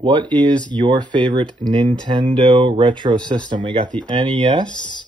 What is your favorite Nintendo retro system? We got the NES,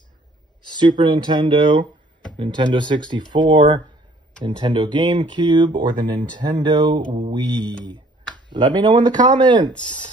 Super Nintendo, Nintendo 64, Nintendo GameCube, or the Nintendo Wii. Let me know in the comments.